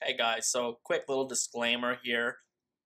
Hey guys, so quick little disclaimer here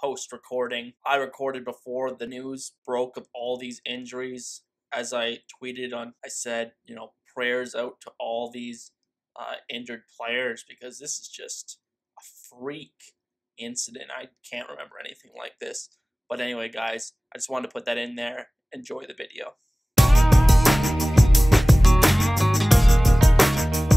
post recording. I recorded before the news broke of all these injuries. As I tweeted on, I said, you know, prayers out to all these uh, injured players because this is just a freak incident. I can't remember anything like this. But anyway, guys, I just wanted to put that in there. Enjoy the video.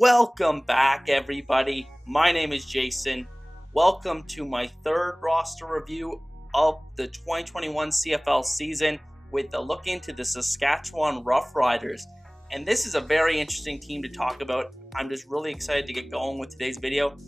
Welcome back, everybody. My name is Jason. Welcome to my third roster review of the 2021 CFL season with a look into the Saskatchewan Roughriders. And this is a very interesting team to talk about. I'm just really excited to get going with today's video.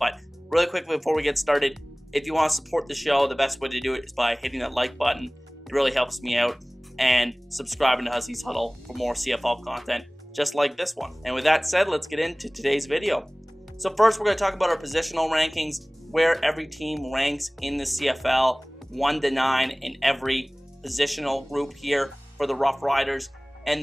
But really quickly before we get started, if you want to support the show, the best way to do it is by hitting that like button. It really helps me out. And subscribing to Hussey's Huddle for more CFL content just like this one. And with that said, let's get into today's video. So first, we're going to talk about our positional rankings, where every team ranks in the CFL, 1 to 9 in every positional group here for the Rough Riders. And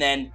then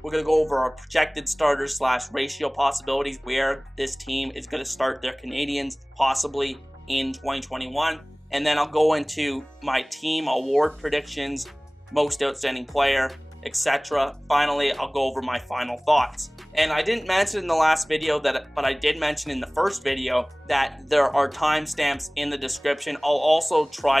we're going to go over our projected starters slash ratio possibilities, where this team is going to start their Canadians possibly in 2021. And then I'll go into my team award predictions, most outstanding player, etc. Finally, I'll go over my final thoughts. And I didn't mention in the last video that, but I did mention in the first video that there are timestamps in the description. I'll also try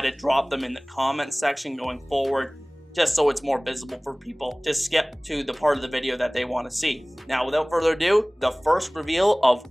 to drop them in the comment section going forward, just so it's more visible for people to skip to the part of the video that they want to see. Now, without further ado, the first reveal of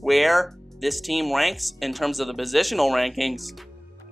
where this team ranks in terms of the positional rankings,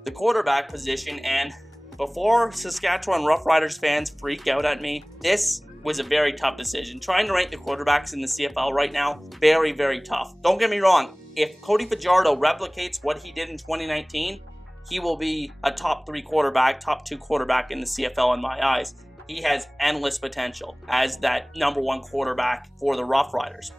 the quarterback position, and before Saskatchewan Roughriders fans freak out at me, this was a very tough decision. Trying to rank the quarterbacks in the CFL right now, very, very tough. Don't get me wrong, if Cody Fajardo replicates what he did in 2019, he will be a top three quarterback, top two quarterback in the CFL in my eyes. He has endless potential as that number one quarterback for the Roughriders.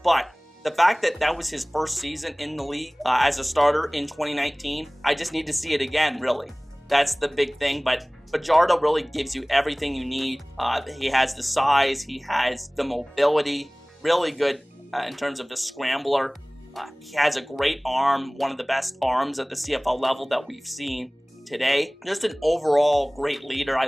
But the fact that that was his first season in the league uh, as a starter in 2019, I just need to see it again, really. That's the big thing. But Fajardo really gives you everything you need. Uh, he has the size, he has the mobility, really good uh, in terms of the scrambler. Uh, he has a great arm, one of the best arms at the CFL level that we've seen today. Just an overall great leader. I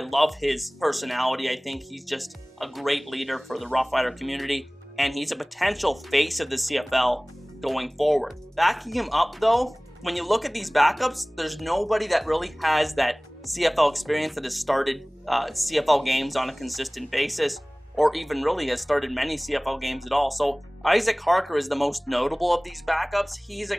love his personality. I think he's just a great leader for the Rough Rider community, and he's a potential face of the CFL going forward. Backing him up, though, when you look at these backups, there's nobody that really has that CFL experience that has started uh, CFL games on a consistent basis, or even really has started many CFL games at all. So Isaac Harker is the most notable of these backups. He's a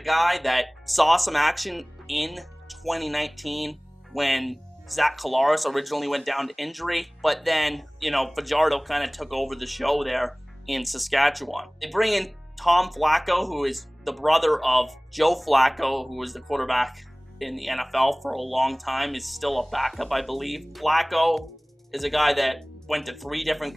guy that saw some action in 2019 when Zach Collaros originally went down to injury, but then, you know, Fajardo kind of took over the show there in Saskatchewan. They bring in Tom Flacco, who is the brother of Joe Flacco, who was the quarterback in the NFL for a long time, is still a backup, I believe. Flacco is a guy that went to three different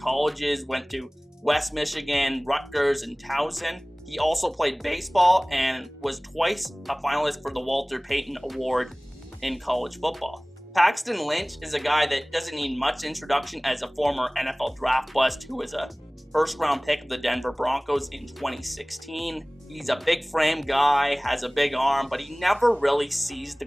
colleges, went to West Michigan, Rutgers, and Towson. He also played baseball and was twice a finalist for the Walter Payton Award in college football. Paxton Lynch is a guy that doesn't need much introduction as a former NFL draft bust who was a first round pick of the Denver Broncos in 2016. He's a big frame guy, has a big arm, but he never really seized the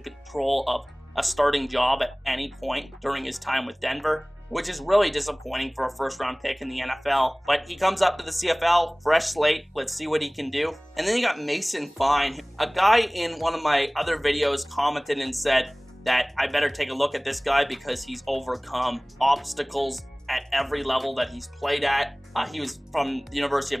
control of a starting job at any point during his time with Denver, which is really disappointing for a first round pick in the NFL. But he comes up to the CFL, fresh slate, let's see what he can do. And then you got Mason Fine, a guy in one of my other videos commented and said, that I better take a look at this guy because he's overcome obstacles at every level that he's played at. Uh, he was from the University of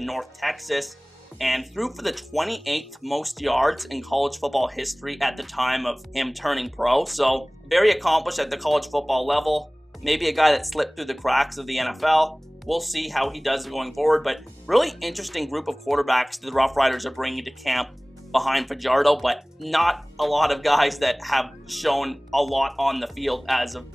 North Texas and threw for the 28th most yards in college football history at the time of him turning pro. So, very accomplished at the college football level. Maybe a guy that slipped through the cracks of the NFL. We'll see how he does going forward, but really interesting group of quarterbacks the Rough Riders are bringing to camp behind Fajardo, but not a lot of guys that have shown a lot on the field as of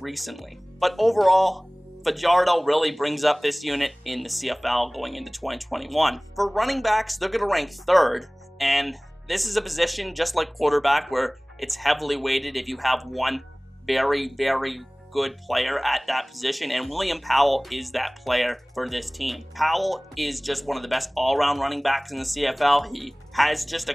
recently. But overall, Fajardo really brings up this unit in the CFL going into 2021. For running backs, they're going to rank third, and this is a position just like quarterback where it's heavily weighted if you have one very, very good player at that position, and William Powell is that player for this team. Powell is just one of the best all-round running backs in the CFL. He has just a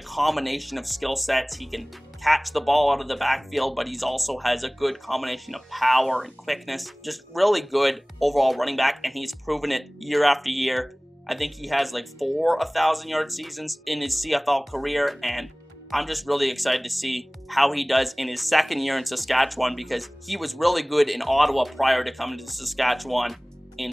combination of skill sets. He can catch the ball out of the backfield, but he's also has a good combination of power and quickness. Just really good overall running back, and he's proven it year after year. I think he has like four 1,000 yard seasons in his CFL career, and I'm just really excited to see how he does in his second year in Saskatchewan because he was really good in Ottawa prior to coming to Saskatchewan in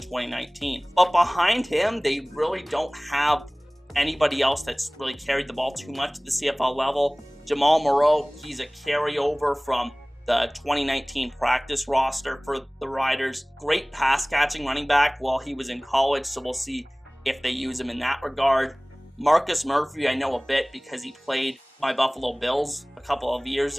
2019. But behind him, they really don't have anybody else that's really carried the ball too much at the CFL level. Jamal Morrow, he's a carryover from the 2019 practice roster for the Riders. Great pass catching running back while he was in college, so we'll see if they use him in that regard. Marcus Murphy, I know a bit because he played my Buffalo Bills a couple of years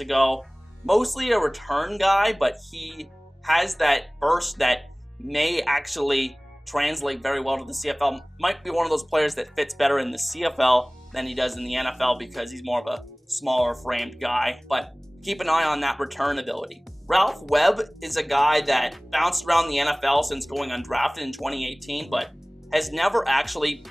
ago. Mostly a return guy, but he has that burst that may actually translate very well to the CFL. Might be one of those players that fits better in the CFL than he does in the NFL because he's more of a smaller framed guy. But keep an eye on that return ability. Ralph Webb is a guy that bounced around the NFL since going undrafted in 2018, but has never actually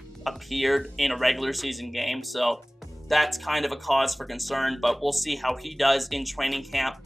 appeared in a regular season game. So that's kind of a cause for concern, but we'll see how he does in training camp.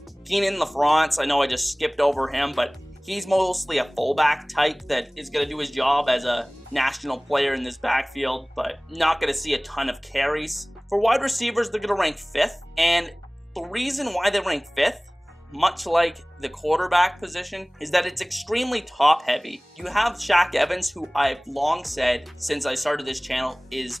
Keenan LaFrance, I know I just skipped over him, but he's mostly a fullback type that is going to do his job as a national player in this backfield, but not going to see a ton of carries. For wide receivers, they're going to rank fifth, and the reason why they rank fifth, much like the quarterback position, is that it's extremely top heavy. You have Shaq Evans, who I've long said since I started this channel is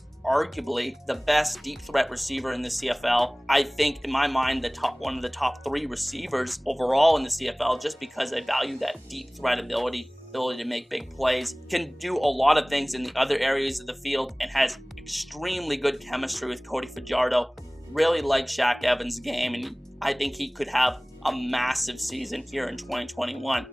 arguably the best deep threat receiver in the CFL. I think, in my mind, the top one of the top three receivers overall in the CFL, just because I value that deep threat ability, ability to make big plays. Can do a lot of things in the other areas of the field, and has extremely good chemistry with Cody Fajardo. Really like Shaq Evans' game, and I think he could have a massive season here in 2021.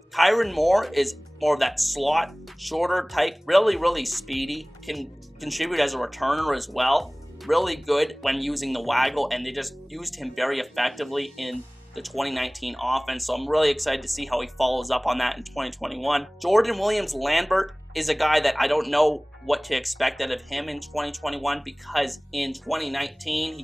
Kyran Moore is more of that slot, shorter type, really, really speedy, can contribute as a returner as well. Really good when using the waggle, and they just used him very effectively in the 2019 offense. So I'm really excited to see how he follows up on that in 2021. Jordan Williams Lambert is a guy that I don't know what to expect out of him in 2021 because in 2019 he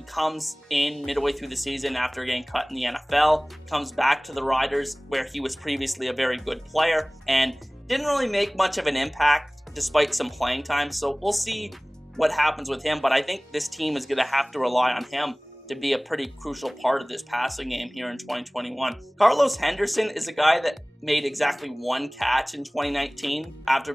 comes in midway through the season after getting cut in the NFL, comes back to the Riders where he was previously a very good player and didn't really make much of an impact despite some playing time. So we'll see what happens with him, but I think this team is going to have to rely on him to be a pretty crucial part of this passing game here in 2021. Carlos Henderson is a guy that made exactly one catch in 2019 after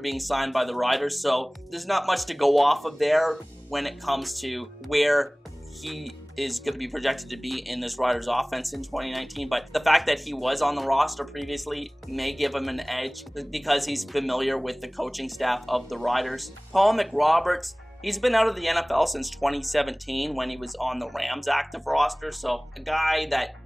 being signed by the Riders, so there's not much to go off of there when it comes to where he is going to be projected to be in this Riders offense in 2019. But the fact that he was on the roster previously may give him an edge because he's familiar with the coaching staff of the Riders. Paul McRoberts He's been out of the NFL since 2017 when he was on the Rams active roster. So a guy that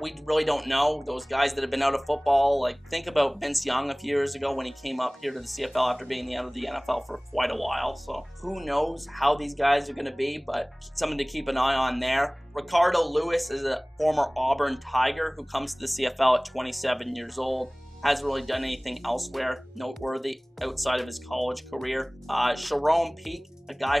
we really don't know. Those guys that have been out of football, like think about Vince Young a few years ago when he came up here to the CFL after being out of the NFL for quite a while. So who knows how these guys are going to be, but something to keep an eye on there. Ricardo Louis is a former Auburn Tiger who comes to the CFL at 27 years old hasn't really done anything elsewhere noteworthy outside of his college career. Uh, Charone Peake, a guy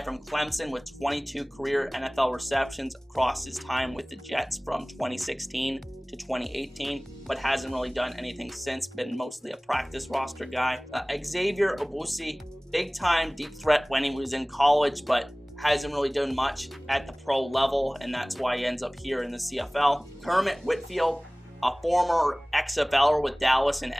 from Clemson with 22 career NFL receptions across his time with the Jets from 2016 to 2018, but hasn't really done anything since, been mostly a practice roster guy. Uh, Xavier Ubosi, big time deep threat when he was in college, but hasn't really done much at the pro level, and that's why he ends up here in the CFL. Kermit Whitfield, a former XFLer with Dallas and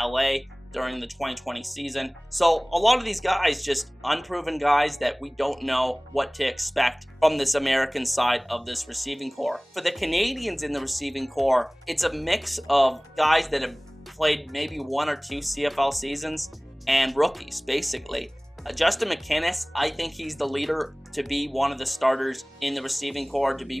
LA during the 2020 season. So a lot of these guys just unproven guys that we don't know what to expect from this American side of this receiving core. For the Canadians in the receiving core, it's a mix of guys that have played maybe one or two CFL seasons and rookies basically. Uh, Justin McInnis, I think he's the leader to be one of the starters in the receiving core, to be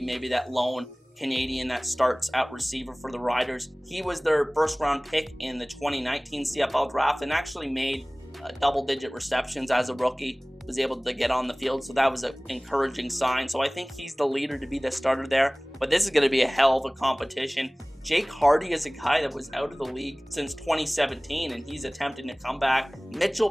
maybe that lone Canadian that starts at receiver for the Riders. He was their first round pick in the 2019 CFL draft and actually made uh, double digit receptions as a rookie. Was able to get on the field, so that was an encouraging sign. So I think he's the leader to be the starter there. But this is going to be a hell of a competition Jake Harty is a guy that was out of the league since 2017 and he's attempting to come back. Mitchell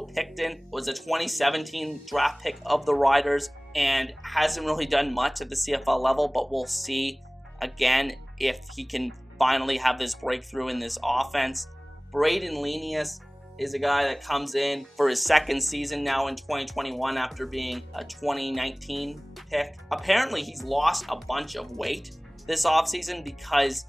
Picton was a 2017 draft pick of the Riders and hasn't really done much at the CFL level, but we'll see again if he can finally have this breakthrough in this offense. Brayden Lenius is a guy that comes in for his second season now in 2021 after being a 2019 pick. Apparently, he's lost a bunch of weight this offseason because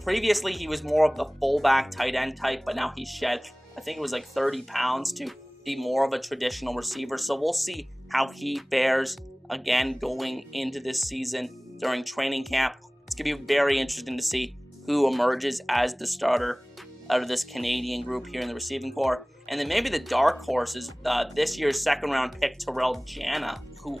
previously he was more of the fullback tight end type, but now he's shed, I think it was like 30 pounds to be more of a traditional receiver. So we'll see how he fares again going into this season during training camp. It's going to be very interesting to see who emerges as the starter out of this Canadian group here in the receiving core. And then maybe the dark horse is uh, this year's second round pick, Terrell Jana, who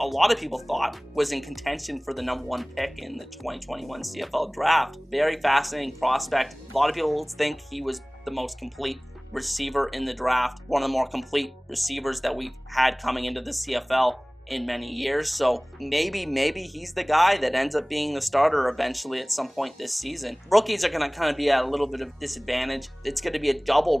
a lot of people thought was in contention for the number one pick in the 2021 CFL draft. Very fascinating prospect. A lot of people think he was the most complete receiver in the draft, one of the more complete receivers that we've had coming into the CFL in many years. So maybe, maybe he's the guy that ends up being the starter eventually at some point this season. Rookies are going to kind of be at a little bit of disadvantage. It's going to be a double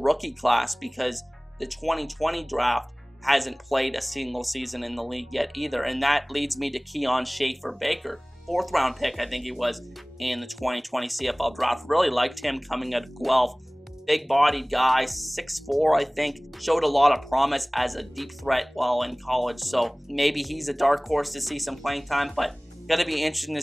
rookie class because the 2020 draft hasn't played a single season in the league yet either. And that leads me to Kian Schaffer Baker. Fourth round pick, I think he was in the 2020 CFL draft. Really liked him coming out of Guelph big bodied guy, 6'4, I think, showed a lot of promise as a deep threat while in college. So maybe he's a dark horse to see some playing time, but going to be interesting to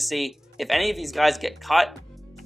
see if any of these guys get cut,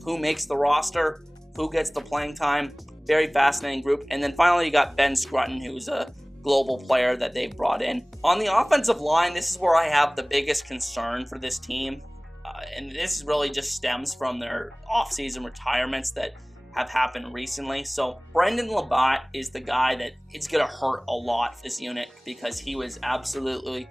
who makes the roster, who gets the playing time. Very fascinating group. And then finally, you got Ben Scrutton, who's a global player that they've brought in. On the offensive line, this is where I have the biggest concern for this team. Uh, and this really just stems from their offseason retirements that have happened recently. So Brendan LaBatte is the guy that it's going to hurt a lot this unit because he was absolutely,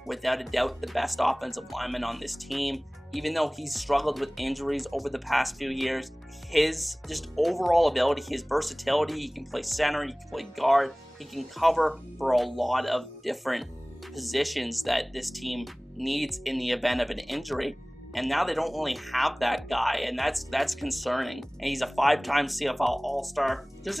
without a doubt, the best offensive lineman on this team. Even though he's struggled with injuries over the past few years, his just overall ability, his versatility, he can play center, he can play guard, he can cover for a lot of different positions that this team needs in the event of an injury and now they don't really have that guy, and that's that's concerning. And he's a five-time CFL All-Star, just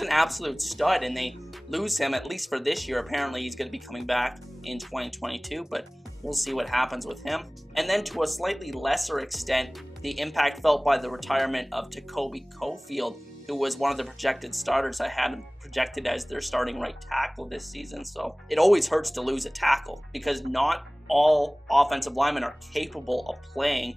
an absolute stud, and they lose him at least for this year. Apparently, he's going to be coming back in 2022, but we'll see what happens with him. And then to a slightly lesser extent, the impact felt by the retirement of Takoby Cofield, who was one of the projected starters. I had projected as their starting right tackle this season. So it always hurts to lose a tackle because not all offensive linemen are capable of playing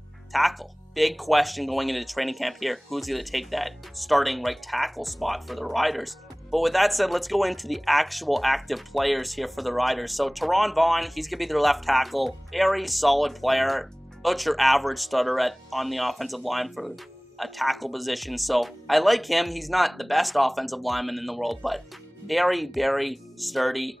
tackle. Big question going into training camp here who's going to take that starting right tackle spot for the Riders? But with that said, let's go into the actual active players here for the Riders. So Teron Vaughn, he's going to be their left tackle. Very solid player. About your average starter at on the offensive line for a tackle position. So I like him. He's not the best offensive lineman in the world, but very, very sturdy,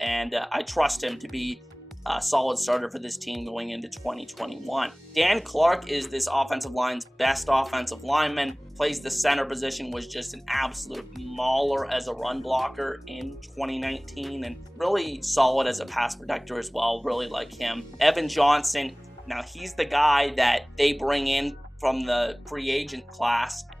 and uh, I trust him to be a solid starter for this team going into 2021. Dan Clark is this offensive line's best offensive lineman, plays the center position, was just an absolute mauler as a run blocker in 2019, and really solid as a pass protector as well. Really like him. Evan Johnson, now he's the guy that they bring in from the free agent class.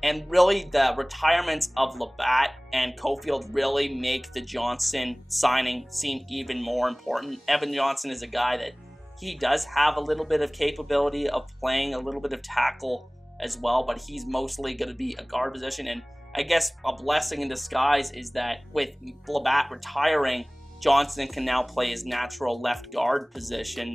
And really, the retirements of LaBatte and Cofield really make the Johnson signing seem even more important. Evan Johnson is a guy that he does have a little bit of capability of playing a little bit of tackle as well, but he's mostly going to be a guard position. And I guess a blessing in disguise is that with LaBatte retiring, Johnson can now play his natural left guard position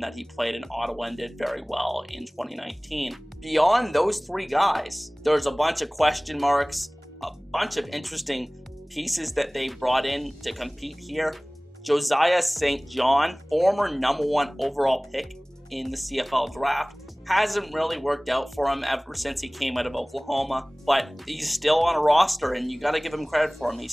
that he played in Ottawa and did very well in 2019. Beyond those three guys, there's a bunch of question marks, a bunch of interesting pieces that they brought in to compete here. Josiah St. John, former number one overall pick in the CFL draft, hasn't really worked out for him ever since he came out of Oklahoma, but he's still on a roster and you got to give him credit for him. He's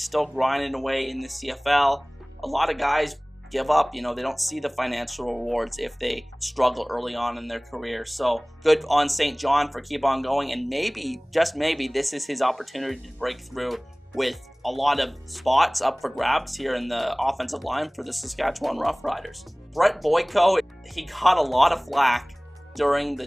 still grinding away in the CFL a lot of guys give up. You know, they don't see the financial rewards if they struggle early on in their career. So good on St. John for keep on going. And maybe, just maybe, this is his opportunity to break through with a lot of spots up for grabs here in the offensive line for the Saskatchewan Roughriders. Brett Boyko, he got a lot of flack during the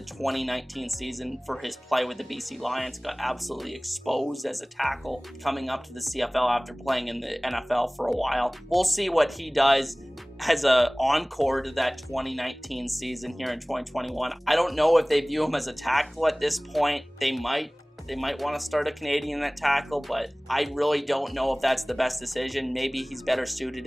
2019 season for his play with the BC Lions. Got absolutely exposed as a tackle coming up to the CFL after playing in the NFL for a while. We'll see what he does as a encore to that 2019 season here in 2021. I don't know if they view him as a tackle at this point. They might they might want to start a Canadian at tackle, but I really don't know if that's the best decision. Maybe he's better suited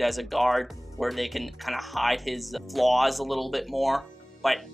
as a guard where they can kind of hide his flaws a little bit more. But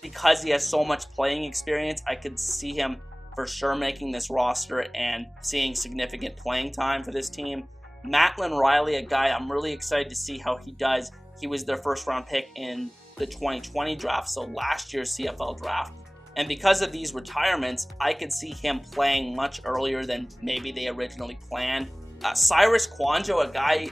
because he has so much playing experience, I could see him for sure making this roster and seeing significant playing time for this team. Mattland Riley, a guy I'm really excited to see how he does. He was their first round pick in the 2020 draft, so last year's CFL draft. And because of these retirements, I could see him playing much earlier than maybe they originally planned. Uh, Cyrus Kouandjio, a guy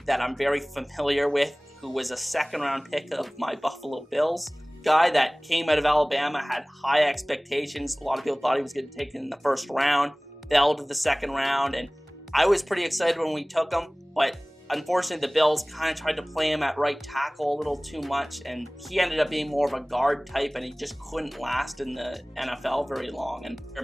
that I'm very familiar with, who was a second round pick of my Buffalo Bills. Guy that came out of Alabama, had high expectations. A lot of people thought he was going to take in the first round, fell to the second round, and I was pretty excited when we took him, but Unfortunately, the Bills kind of tried to play him at right tackle a little too much, and he ended up being more of a guard type, and he just couldn't last in the NFL very long. And or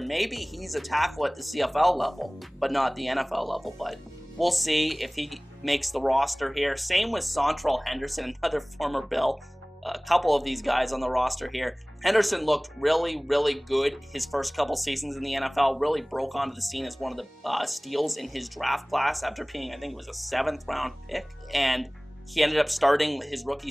maybe he's a tackle at the CFL level, but not the NFL level. But we'll see if he makes the roster here. Same with Seantrel Henderson, another former Bill a couple of these guys on the roster here. Henderson looked really, really good his first couple seasons in the NFL. Really broke onto the scene as one of the uh, steals in his draft class after being, I think it was a seventh round pick. And he ended up starting his rookie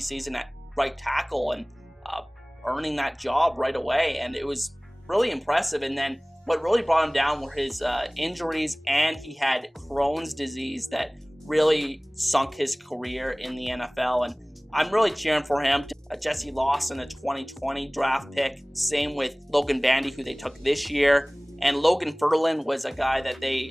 season at right tackle and uh, earning that job right away. And it was really impressive. And then what really brought him down were his uh, injuries, and he had Crohn's disease that really sunk his career in the NFL. And I'm really cheering for him. Jesse Lawson, a 2020 draft pick. Same with Logan Bandy, who they took this year. And Logan Ferland was a guy that they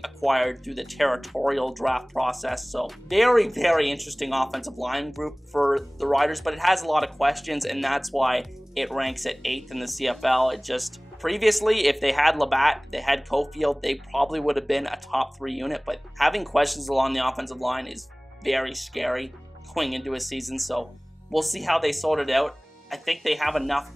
acquired through the territorial draft process. So, very, very interesting offensive line group for the Riders, but it has a lot of questions, and that's why it ranks at eighth in the CFL. It just previously, if they had LaBatte, they had Cofield, they probably would have been a top three unit. But having questions along the offensive line is very scary going into a season. So we'll see how they sort it out. I think they have enough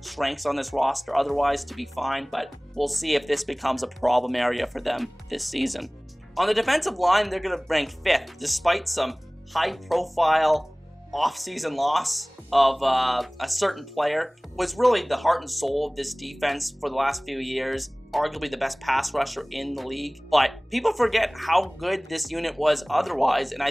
strengths on this roster otherwise to be fine, but we'll see if this becomes a problem area for them this season. On the defensive line, they're going to rank fifth, despite some high profile offseason loss of uh, a certain player. Was really the heart and soul of this defense for the last few years arguably the best pass rusher in the league. But people forget how good this unit was otherwise, and I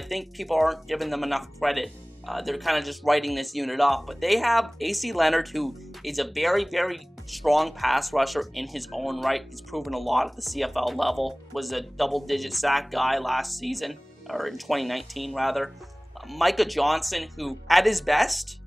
think people aren't giving them enough credit. Uh, they're kind of just writing this unit off. But they have AC Leonard, who is a very, very strong pass rusher in his own right. He's proven a lot at the CFL level. Was a double-digit sack guy last season, or in 2019 rather. Uh, Micah Johnson, who at his best,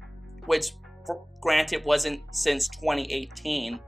which granted wasn't since 2018,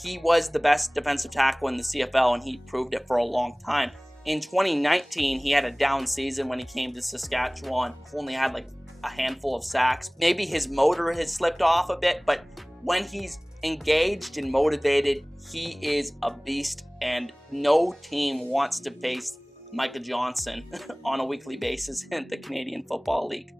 he was the best defensive tackle in the CFL, and he proved it for a long time. In 2019, he had a down season when he came to Saskatchewan, only had like a handful of sacks. Maybe his motor has slipped off a bit, but when he's engaged and motivated, he is a beast, and no team wants to face Micah Johnson on a weekly basis in the Canadian Football League.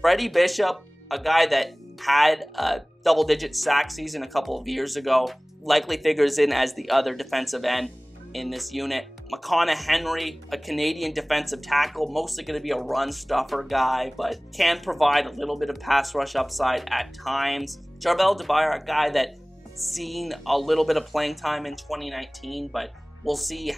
Freddie Bishop, a guy that had a double digit sack season a couple of years ago, likely figures in as the other defensive end in this unit. Makana Henry, a Canadian defensive tackle, mostly going to be a run stuffer guy, but can provide a little bit of pass rush upside at times. Charbel Dabire, a guy that seen a little bit of playing time in 2019, but we'll see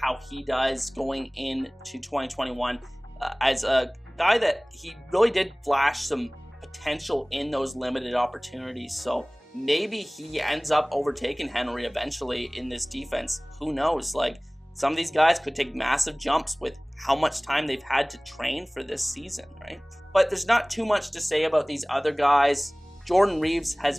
how he does going into 2021 uh, as a guy that he really did flash some potential in those limited opportunities. So maybe he ends up overtaking Henry eventually in this defense. Who knows? Like some of these guys could take massive jumps with how much time they've had to train for this season, right? But there's not too much to say about these other guys. Jordan Reaves has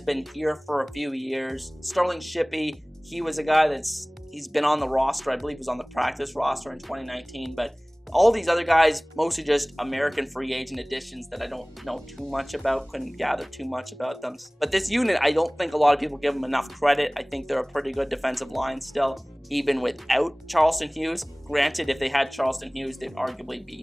been here for a few years. Sterling Shippey, he was a guy that's he's been on the roster. I believe was on the practice roster in 2019, but all these other guys, mostly just American free agent additions that I don't know too much about, couldn't gather too much about them. But this unit, I don't think a lot of people give them enough credit. I think they're a pretty good defensive line still, even without Charleston Hughes. Granted, if they had Charleston Hughes, they'd arguably be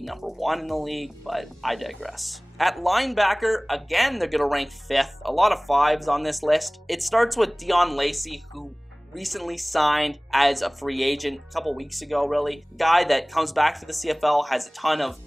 number one in the league, but I digress. At linebacker, again, they're going to rank fifth. A lot of fives on this list. It starts with Deon Lacey, who recently signed as a free agent a couple weeks ago, really. Guy that comes back to the CFL, has a ton of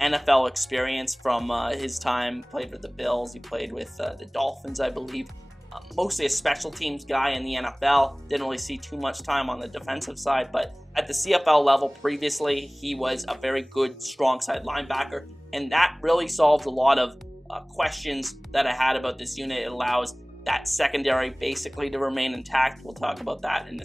NFL experience from uh, his time, played with the Bills, he played with uh, the Dolphins, I believe. Uh, mostly a special teams guy in the NFL. Didn't really see too much time on the defensive side, but at the CFL level previously, he was a very good strong side linebacker, and that really solves a lot of uh, questions that I had about this unit. It allows that secondary basically to remain intact. We'll talk about that in a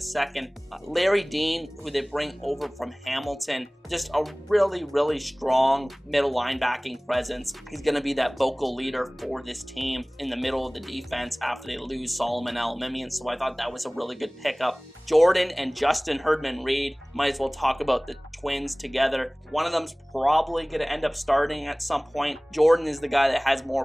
second. Uh, Larry Dean, who they bring over from Hamilton, just a really, really strong middle linebacking presence. He's going to be that vocal leader for this team in the middle of the defense after they lose Solomon Elimimian. So I thought that was a really good pickup. Jordan and Justin Herdman Reed. Might as well talk about the twins together. One of them's probably going to end up starting at some point. Jordan is the guy that has more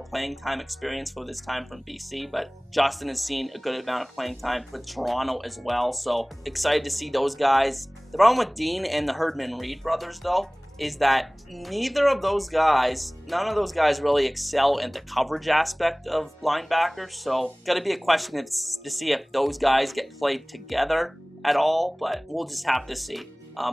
playing time experience for this time from BC, but Justin has seen a good amount of playing time with Toronto as well. So excited to see those guys. The problem with Dean and the Herdman Reed brothers, though, is that neither of those guys, none of those guys really excel in the coverage aspect of linebackers. So, got to be a question to see if those guys get played together at all, but we'll just have to see. Uh,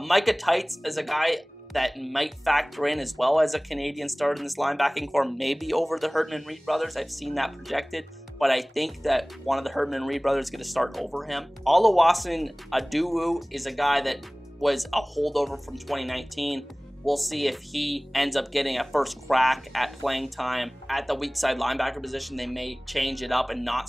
Micah Teitz is a guy that might factor in as well as a Canadian start in this linebacking core, maybe over the Herdman Reed brothers. I've seen that projected, but I think that one of the Herdman Reed brothers is going to start over him. Oluwaseun Idowu is a guy that was a holdover from 2019 We'll see if he ends up getting a first crack at playing time at the weak side linebacker position. They may change it up and not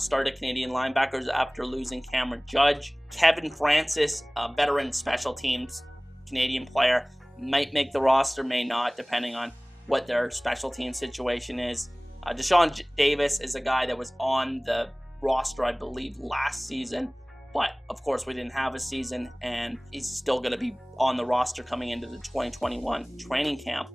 start a Canadian linebackers after losing Cameron Judge. Kevin Francis, a veteran special teams Canadian player, might make the roster, may not, depending on what their special team situation is. Uh, Deshaun Davis is a guy that was on the roster, I believe, last season. But of course, we didn't have a season, and he's still going to be on the roster coming into the 2021 training camp.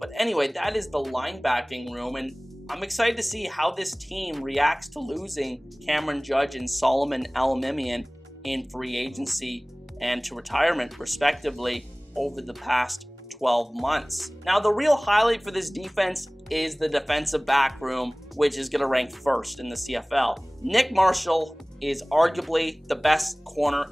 But anyway, that is the linebacking room, and I'm excited to see how this team reacts to losing Cameron Judge and Solomon Elimimian in free agency and to retirement, respectively, over the past 12 months. Now, the real highlight for this defense is the defensive back room, which is going to rank first in the CFL. Nick Marshall is arguably the best corner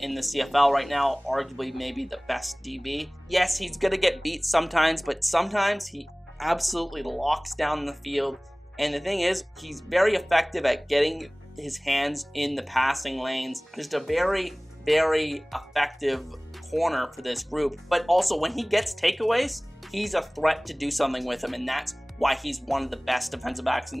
in the CFL right now, arguably maybe the best DB. Yes, he's going to get beat sometimes, but sometimes he absolutely locks down the field. And the thing is, he's very effective at getting his hands in the passing lanes. Just a very, very effective corner for this group. But also, when he gets takeaways, he's a threat to do something with them, and that's why he's one of the best defensive backs in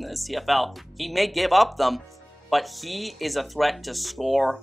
the CFL. He may give up them, but he is a threat to score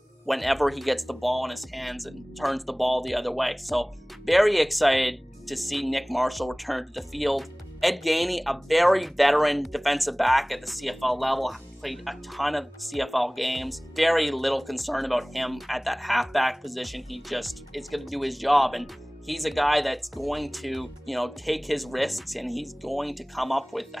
whenever he gets the ball in his hands and turns the ball the other way. So, very excited to see Nick Marshall return to the field. Ed Gainey, a very veteran defensive back at the CFL level, played a ton of CFL games. Very little concern about him at that halfback position. He just is going to do his job. And he's a guy that's going to, you know, take his risks and he's going to come up with a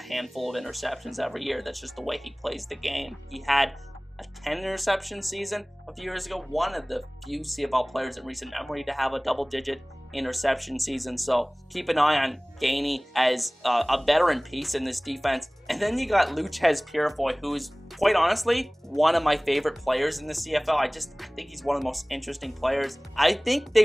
handful of interceptions every year. That's just the way he plays the game. He had a 10 interception season a few years ago, one of the few CFL players in recent memory to have a double digit interception season. So keep an eye on Gainey as uh, a veteran piece in this defense. And then you got Loucheiz Purifoy, who's quite honestly one of my favorite players in the CFL. I just I think he's one of the most interesting players. I think they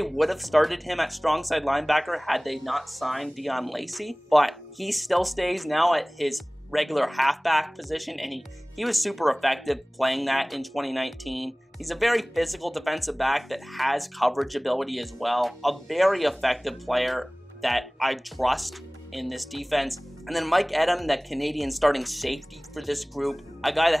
would have started him at strong side linebacker had they not signed Deon Lacey, but he still stays now at his regular halfback position and he he was super effective playing that in 2019 He's a very physical defensive back that has coverage ability as well. A very effective player that I trust in this defense. And then Mike Edem, that Canadian starting safety for this group, a guy that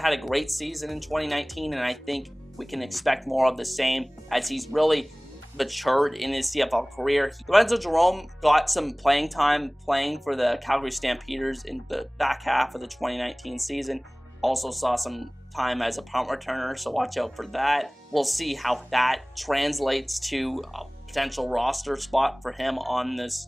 had a great season in 2019, and I think we can expect more of the same as he's really matured in his CFL career. Lorenzo Jerome got some playing time playing for the Calgary Stampeders in the back half of the 2019 season. Also saw some time as a punt returner, so watch out for that. We'll see how that translates to a potential roster spot for him on this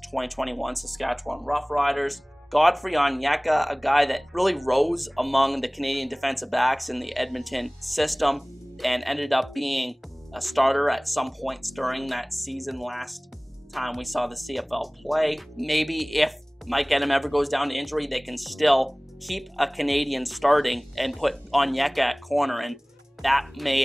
2021 Saskatchewan Roughriders. Godfrey Onyeka, a guy that really rose among the Canadian defensive backs in the Edmonton system and ended up being a starter at some points during that season last time we saw the CFL play. Maybe if Mike Edem ever goes down to injury, they can still keep a Canadian starting and put Onyeka at corner. And that may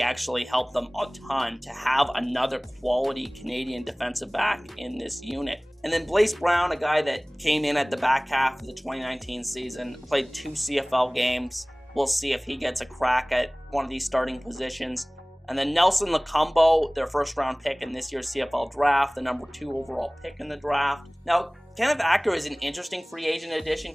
actually help them a ton to have another quality Canadian defensive back in this unit. And then Blaise Brown, a guy that came in at the back half of the 2019 season, played two CFL games. We'll see if he gets a crack at one of these starting positions. And then Nelson Lokombo, their first round pick in this year's CFL draft, the number two overall pick in the draft. Now, Kenneth Acker is an interesting free agent addition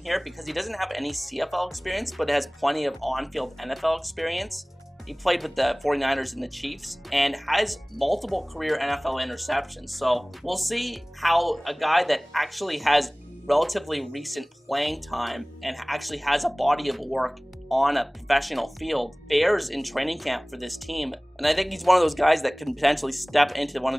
here because he doesn't have any CFL experience, but has plenty of on field NFL experience. He played with the 49ers and the Chiefs and has multiple career NFL interceptions. So we'll see how a guy that actually has relatively recent playing time and actually has a body of work on a professional field fares in training camp for this team. And I think he's one of those guys that can potentially step into one of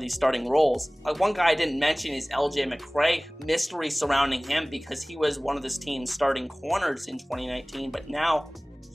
these starting roles. Like one guy I didn't mention is LJ McCray. Mystery surrounding him because he was one of this team's starting corners in 2019, but now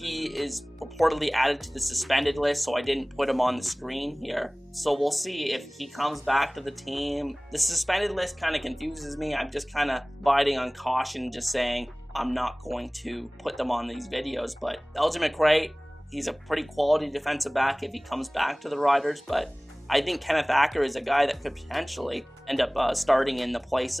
he is reportedly added to the suspended list, so I didn't put him on the screen here. So we'll see if he comes back to the team. The suspended list kind of confuses me. I'm just kind of biting on caution, just saying I'm not going to put them on these videos. But LJ McCray, he's a pretty quality defensive back if he comes back to the Riders. But I think Kenneth Acker is a guy that could potentially end up uh, starting in the place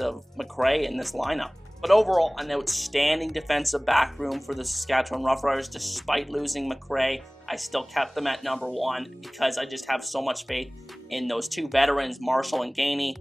of McCray in this lineup. But overall, an outstanding defensive back room for the Saskatchewan Roughriders, despite losing McCray. I still kept them at number one because I just have so much faith in those two veterans, Marshall and Gainey.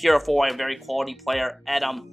Purifoy, a very quality player. Edem,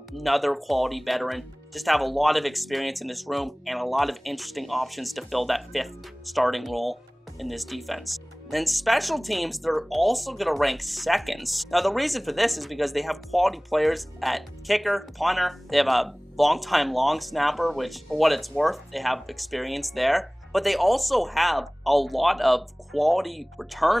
another quality veteran just have a lot of experience in this room and a lot of interesting options to fill that fifth starting role in this defense. Then special teams, they're also going to rank seconds. Now, the reason for this is because they have quality players at kicker, punter. They have a long-time long snapper, which, for what it's worth, they have experience there. But they also have a lot of quality return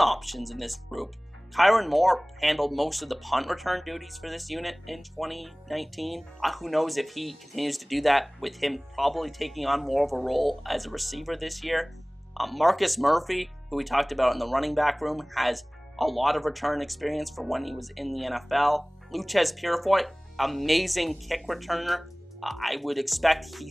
options in this group. Kyran Moore handled most of the punt return duties for this unit in 2019. Uh, who knows if he continues to do that with him probably taking on more of a role as a receiver this year. Uh, Marcus Murphy, who we talked about in the running back room, has a lot of return experience for when he was in the NFL. Loucheiz Purifoy, amazing kick returner. Uh, I would expect he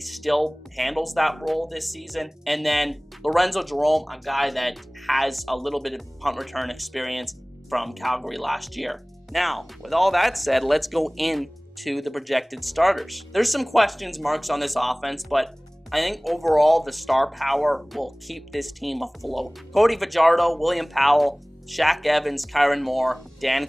still handles that role this season. And then Lorenzo Jerome, a guy that has a little bit of punt return experience from Calgary last year. Now, with all that said, let's go into the projected starters. There's some questions marks on this offense, but I think overall the star power will keep this team afloat. Cody Fajardo, William Powell, Shaq Evans, Kyran Moore, Dan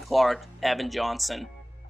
Clark, Evan Johnson.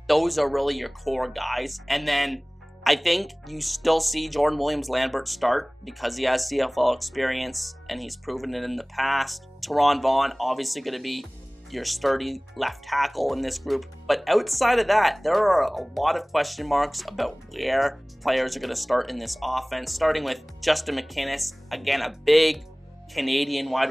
Those are really your core guys. And then I think you still see Jordan Williams Lambert start because he has CFL experience and he's proven it in the past. Teron Vaughn, obviously going to be your sturdy left tackle in this group. But outside of that, there are a lot of question marks about where players are going to start in this offense, starting with Justin McInnis. Again, a big Canadian wide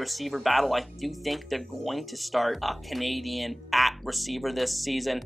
receiver battle. I do think they're going to start a Canadian at receiver this season,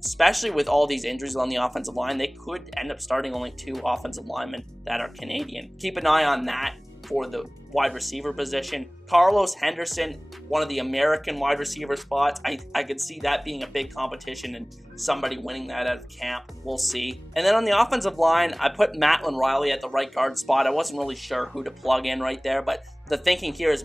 especially with all these injuries on the offensive line. They could end up starting only two offensive linemen that are Canadian. Keep an eye on that for the wide receiver position. Carlos Henderson, one of the American wide receiver spots. I, I could see that being a big competition and somebody winning that out of camp. We'll see. And then on the offensive line, I put Mattland Riley at the right guard spot. I wasn't really sure who to plug in right there, but the thinking here is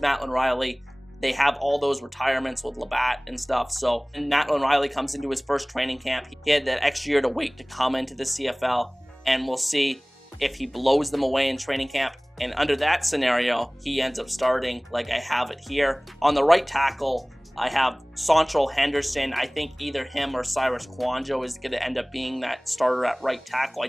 Mattland Riley. They have all those retirements with LaBatte and stuff. So, and Mattland Riley comes into his first training camp. He had that extra year to wait to come into the CFL, and we'll see if he blows them away in training camp. And under that scenario, he ends up starting like I have it here. On the right tackle, I have Seantrel Henderson. I think either him or Cyrus Kouandjio is going to end up being that starter at right tackle. I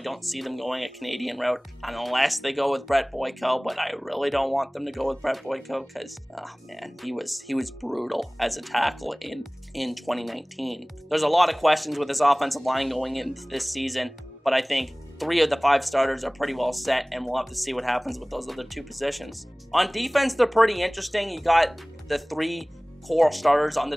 don't see them going a Canadian route unless they go with Brett Boyko, but I really don't want them to go with Brett Boyko because, oh ah, man, he was he was brutal as a tackle in in 2019. There's a lot of questions with this offensive line going into this season, but I think three of the five starters are pretty well set, and we'll have to see what happens with those other two positions. On defense, they're pretty interesting. You got the three core starters on the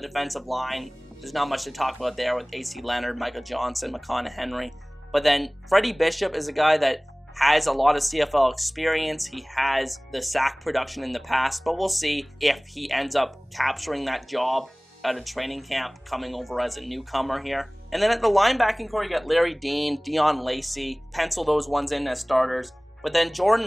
defensive line. There's not much to talk about there with AC Leonard, Michael Johnson, Makana Henry. But then Freddie Bishop is a guy that has a lot of CFL experience. He has the sack production in the past, but we'll see if he ends up capturing that job at a training camp coming over as a newcomer here. And then at the linebacking core, you got Larry Dean, Deon Lacey. Pencil those ones in as starters. But then Jordan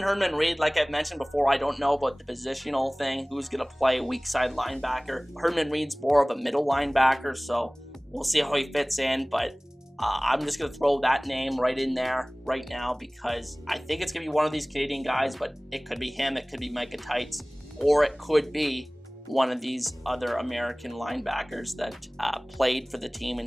Herdman Reed, like I've mentioned before, I don't know about the positional thing, who's going to play weak side linebacker. Herdman Reed's more of a middle linebacker, so we'll see how he fits in. But uh, I'm just going to throw that name right in there right now because I think it's going to be one of these Canadian guys, but it could be him, it could be Micah Teitz, or it could be one of these other American linebackers that uh, played for the team in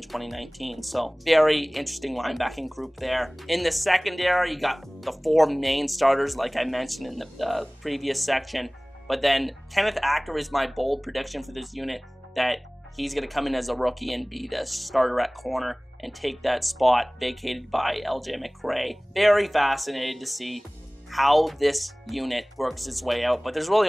2019. So, very interesting linebacking group there. In the secondary, you got the four main starters, like I mentioned in the, the previous section. But then Kenneth Acker is my bold prediction for this unit that he's going to come in as a rookie and be the starter at corner and take that spot vacated by LJ McCray. Very fascinated to see how this unit works its way out. But there's really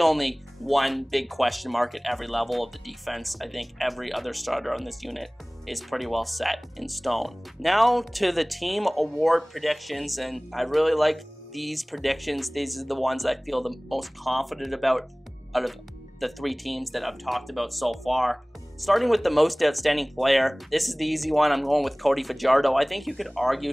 only one big question mark at every level of the defense. I think every other starter on this unit is pretty well set in stone. Now to the team award predictions, and I really like these predictions. These are the ones I feel the most confident about out of the three teams that I've talked about so far. Starting with the most outstanding player, this is the easy one. I'm going with Cody Fajardo. I think you could argue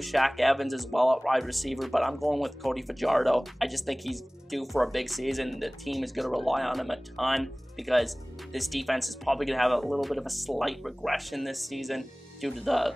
Shaq Evans as well at wide receiver, but I'm going with Cody Fajardo. I just think he's due for a big season. The team is going to rely on him a ton because this defense is probably going to have a little bit of a slight regression this season due to the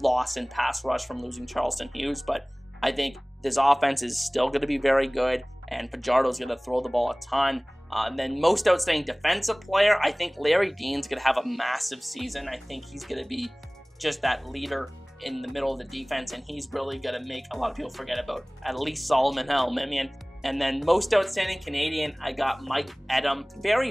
loss in pass rush from losing Charleston Hughes. But I think this offense is still going to be very good, and Fajardo is going to throw the ball a ton. Uh, and then most outstanding defensive player, I think Larry Dean's going to have a massive season. I think he's going to be just that leader in the middle of the defense, and he's really going to make a lot of people forget about at least Solomon Elimimian. And then most outstanding Canadian, I got Mike Edem. Very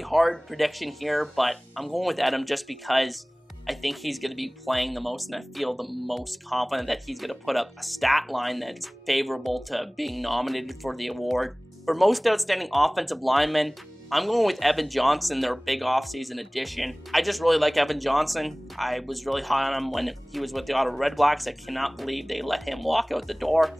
hard prediction here, but I'm going with Edem just because I think he's going to be playing the most, and I feel the most confident that he's going to put up a stat line that's favorable to being nominated for the award. For most outstanding offensive lineman, I'm going with Evan Johnson, their big offseason addition. I just really like Evan Johnson. I was really high on him when he was with the Ottawa Redblacks. I cannot believe they let him walk out the door,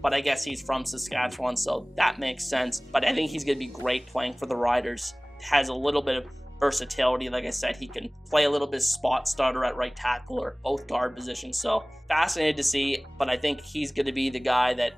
but I guess he's from Saskatchewan, so that makes sense. But I think he's going to be great playing for the Riders. Has a little bit of versatility. Like I said, he can play a little bit spot starter at right tackle or both guard positions. So fascinated to see, but I think he's going to be the guy that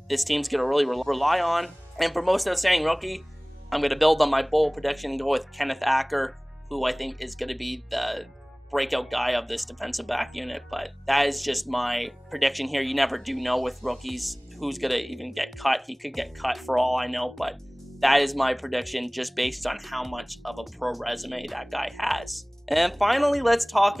this team's going to really rely on. And for most outstanding rookie, I'm going to build on my bowl prediction and go with Kenneth Acker, who I think is going to be the breakout guy of this defensive back unit. But that is just my prediction here. You never do know with rookies who's going to even get cut. He could get cut for all I know, but that is my prediction just based on how much of a pro resume that guy has. And finally, let's talk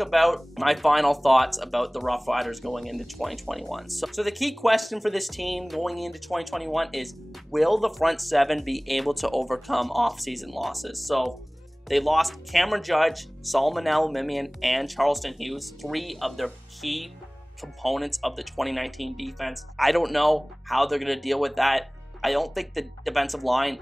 about my final thoughts about the Rough Riders going into 2021. So, so the key question for this team going into 2021 is will the front seven be able to overcome offseason losses? So they lost Cameron Judge, Solomon Elimimian, and Charleston Hughes, three of their key components of the 2019 defense. I don't know how they're going to deal with that. I don't think the defensive line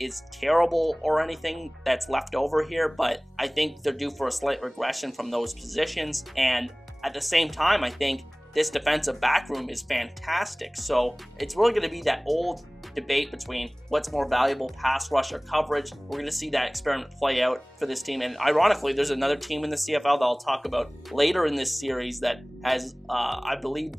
is terrible or anything that's left over here, but I think they're due for a slight regression from those positions. And at the same time, I think this defensive back room is fantastic. So it's really going to be that old debate between what's more valuable, pass rush or coverage. We're going to see that experiment play out for this team. And ironically, there's another team in the CFL that I'll talk about later in this series that has, uh, I believe,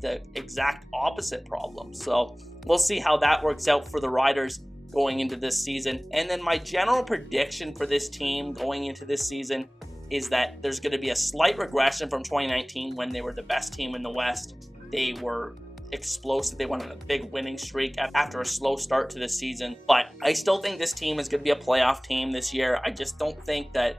the exact opposite problem. So we'll see how that works out for the Riders going into this season. And then my general prediction for this team going into this season is that there's going to be a slight regression from 2019 when they were the best team in the West. They were explosive. They went on a big winning streak after a slow start to the season. But I still think this team is going to be a playoff team this year. I just don't think that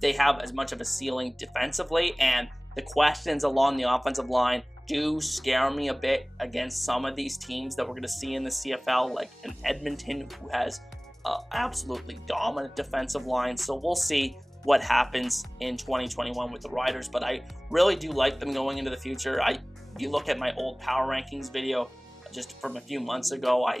they have as much of a ceiling defensively. And the questions along the offensive line do scare me a bit against some of these teams that we're going to see in the CFL, like an Edmonton who has an absolutely dominant defensive line. So we'll see what happens in 2021 with the Riders, but I really do like them going into the future. I, if you look at my old power rankings video just from a few months ago, I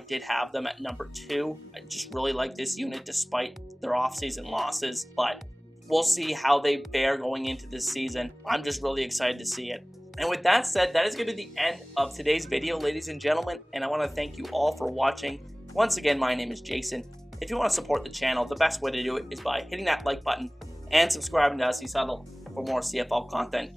did have them at number two. I just really like this unit despite their offseason losses, but we'll see how they fare going into this season. I'm just really excited to see it. And with that said, that is going to be the end of today's video, ladies and gentlemen, and I want to thank you all for watching. Once again, my name is Jason. If you want to support the channel, the best way to do it is by hitting that like button and subscribing to Hussey's Huddle for more CFL content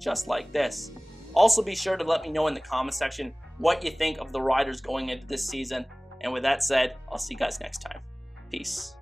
just like this. Also, be sure to let me know in the comment section what you think of the Riders going into this season. And with that said, I'll see you guys next time. Peace.